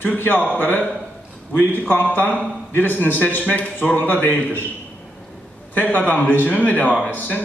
Türkiye halkları bu iki kamptan birisini seçmek zorunda değildir. Tek adam rejimi mi devam etsin,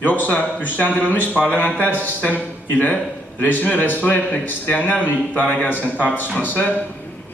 yoksa güçlendirilmiş parlamenter sistem ile rejimi restore etmek isteyenler mi iktidara gelsin tartışması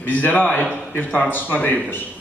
bizlere ait bir tartışma değildir.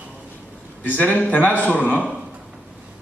Bizlerin temel sorunu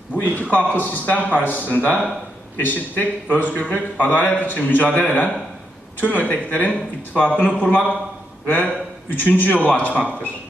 bu iki kamplı sistem karşısında eşitlik, özgürlük, adalet için mücadele eden tüm ötekilerin ittifakını kurmak ve üçüncü yolu açmaktır.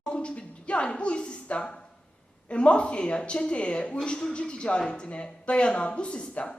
yani bu sistem e, mafyaya, çeteye, uyuşturucu ticaretine dayanan bu sistem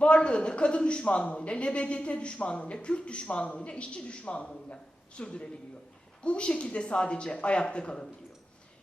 varlığını kadın düşmanlığıyla, LBGT düşmanlığıyla, Kürt düşmanlığıyla, işçi düşmanlığıyla sürdürebiliyor. Bu bu şekilde sadece ayakta kalabiliyor.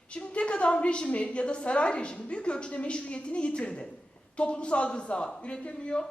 Şimdi tek adam rejimi ya da saray rejimi büyük ölçüde meşruiyetini yitirdi. Toplumsal rıza üretemiyor.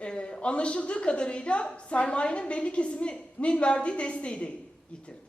Ee, anlaşıldığı kadarıyla sermayenin belli kesiminin verdiği desteği de yitirdi.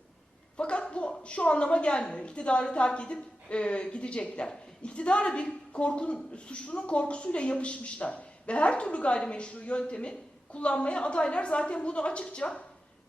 Fakat bu şu anlama gelmiyor. İktidarı terk edip e, gidecekler. İktidara bir korkun, suçlunun korkusuyla yapışmışlar. Ve her türlü gayrimeşru yöntemi kullanmaya adaylar zaten bunu açıkça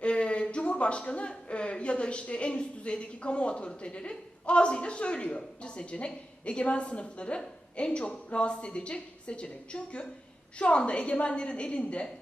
e, Cumhurbaşkanı e, ya da işte en üst düzeydeki kamu otoriteleri ağzıyla söylüyor. Seçenek egemen sınıfları en çok rahatsız edecek seçenek. Çünkü şu anda egemenlerin elinde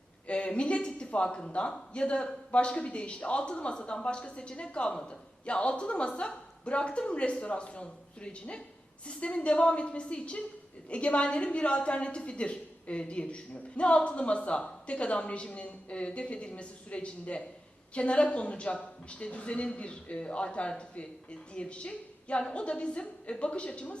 e, Millet İttifakı'ndan ya da başka bir deyişle altılı masadan başka seçenek kalmadı. Ya altılı masa bıraktım restorasyon sürecini sistemin devam etmesi için egemenlerin bir alternatifidir e, diye düşünüyorum. Ne altılı masa tek adam rejiminin e, def edilmesi sürecinde kenara konulacak işte düzenin bir e, alternatifi e, diye bir şey. Yani o da bizim e, bakış açımız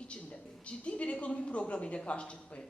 içinde. Ciddi bir ekonomi programıyla karşı çıkmaya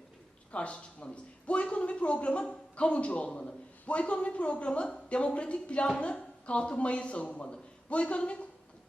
karşı çıkmalıyız. Bu ekonomi programı kamucu olmalı. Bu ekonomi programı demokratik planlı kalkınmayı savunmalı. Bu ekonomik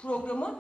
programı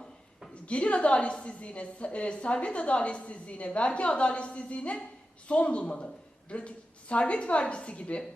gelir adaletsizliğine, e, servet adaletsizliğine, vergi adaletsizliğine son bulmalı. Servet vergisi gibi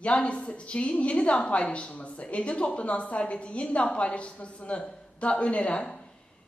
yani şeyin yeniden paylaşılması, elde toplanan servetin yeniden paylaşılmasını da öneren,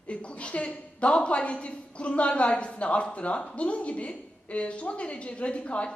e, işte daha palyatif kurumlar vergisini arttıran, bunun gibi e, son derece radikal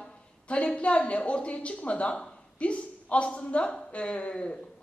taleplerle ortaya çıkmadan biz aslında e,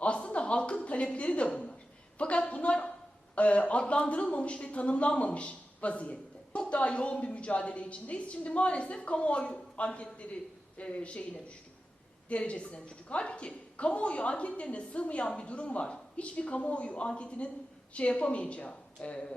aslında halkın talepleri de bunlar. Fakat bunlar e, adlandırılmamış ve tanımlanmamış vaziyette. Çok daha yoğun bir mücadele içindeyiz. Şimdi maalesef kamuoyu anketleri e, şeyine düştük. Derecesine düştük. Halbuki kamuoyu anketlerine sığmayan bir durum var. Hiçbir kamuoyu anketinin şey yapamayacağı, e,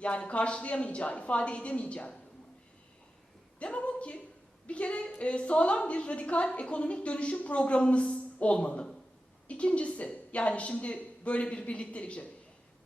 yani karşılayamayacağı, ifade edemeyeceği bir durum var. Demem o ki bir kere e, sağlam bir radikal ekonomik dönüşüm programımız olmalı. İkincisi yani şimdi böyle bir birliktelik.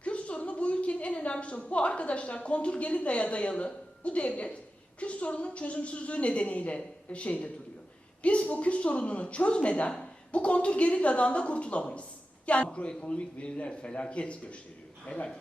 Kürt sorunu bu ülkenin en önemli sorunu. Bu arkadaşlar kontrgerillaya dayalı bu devlet Kürt sorununun çözümsüzlüğü nedeniyle e, şeyde duruyor. Biz bu Kürt sorununu çözmeden bu kontrgerilladan da kurtulamayız. Yani Makroekonomik veriler felaket gösteriyor. Felaket.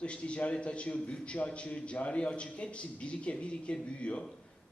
Dış ticaret açığı, bütçe açığı, cari açık hepsi birike birike büyüyor.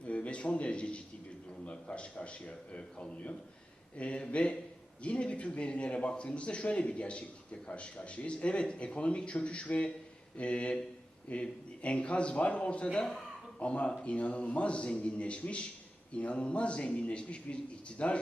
Ee, ve son derece ciddi bir durumla karşı karşıya e, kalınıyor. Ee, ve yine bütün verilere baktığımızda şöyle bir gerçeklikle karşı karşıyayız. Evet ekonomik çöküş ve e, e, enkaz var ortada ama inanılmaz zenginleşmiş, inanılmaz zenginleşmiş bir iktidar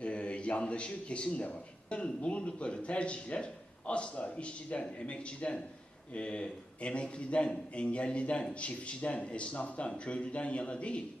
e, yandaşı kesim de var. Bunların bulundukları tercihler asla işçiden, emekçiden, e, emekliden, engelliden, çiftçiden, esnaftan, köylüden yana değil.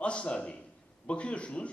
Asla değil. Bakıyorsunuz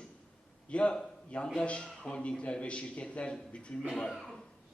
ya yandaş holdingler ve şirketler bütünlüğü var.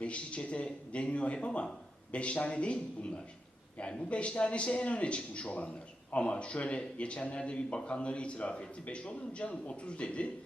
Beşli çete deniyor hep ama beş tane değil bunlar. Yani bu beş tanesi en öne çıkmış olanlar. Ama şöyle geçenlerde bir bakanları itiraf etti. Beş olur mu canım 30 dedi.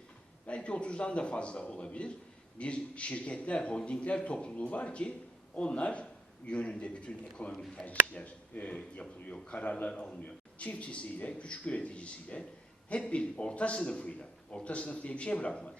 Belki 30'dan da fazla olabilir. Bir şirketler, holdingler topluluğu var ki onlar yönünde bütün ekonomik tercihler e, yapılıyor, kararlar alınıyor. Çiftçisiyle, küçük üreticisiyle, hep bir orta sınıfıyla, orta sınıf diye bir şey bırakmadık.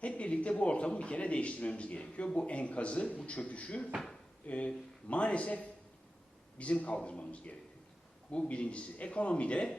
Hep birlikte bu ortamı bir kere değiştirmemiz gerekiyor. Bu enkazı, bu çöküşü e, maalesef bizim kaldırmamız gerekiyor. Bu birincisi. Ekonomide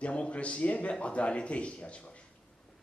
demokrasiye ve adalete ihtiyaç var.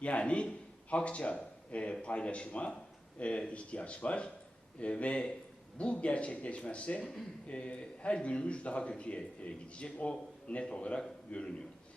Yani hakça e, paylaşıma e, ihtiyaç var E, ve bu gerçekleşmezse e, her günümüz daha kötüye e, gidecek. O net olarak görünüyor.